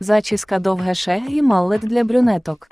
Зачіска довге шегі маллет для брюнеток.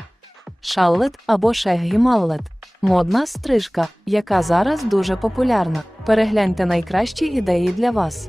Шаллет або шегі маллет. Модна стрижка, яка зараз дуже популярна. Перегляньте найкращі ідеї для вас.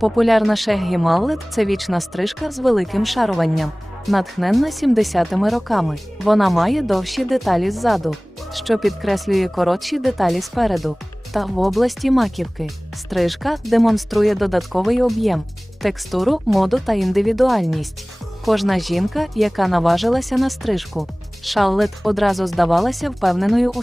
Популярна шегі маллет – це вічна стрижка з великим шаруванням. Натхненна 70-ми роками. Вона має довші деталі ззаду, що підкреслює коротші деталі спереду. Та в області маківки. Стрижка демонструє додатковий об'єм, текстуру, моду та індивідуальність. Кожна жінка, яка наважилася на стрижку, Шаллет одразу здавалася впевненою у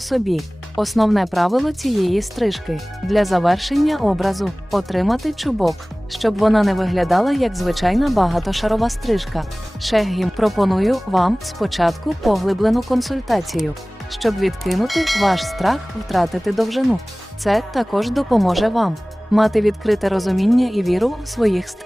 собі. Основне правило цієї стрижки для завершення образу отримати чубок, щоб вона не виглядала як звичайна багатошарова стрижка. Шеггім пропоную вам спочатку поглиблену консультацію, щоб відкинути ваш страх втратити довжину. Це також допоможе вам мати відкрите розуміння і віру в своїх ст.